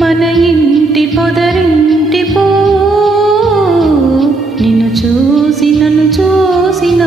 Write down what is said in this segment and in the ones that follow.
మన ఇంటి పొదరింటి పో. నిన్ను చూసి నన్ను చూసిన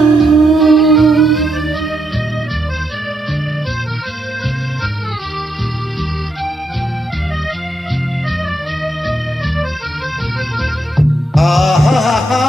ఆహా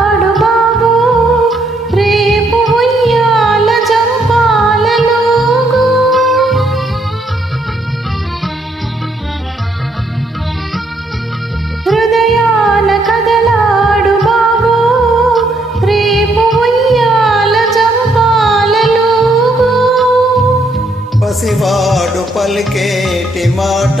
పసివాడు పలికేటి మాట?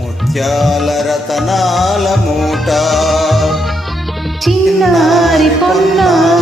ముత్యాల రతనాల మూట. చిన్నారి పొన్నారి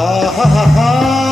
ha ha ha.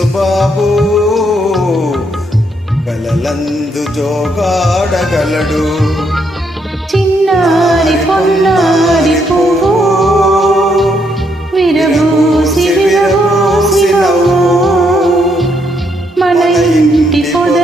నిదురించు బాబు కలలందు జోగాడగలడు. చిన్నారి పొన్నారి పువ్వు విరబూసి విరబూసి నవ్వు. మన ఇంటి పొద